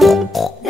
Oh.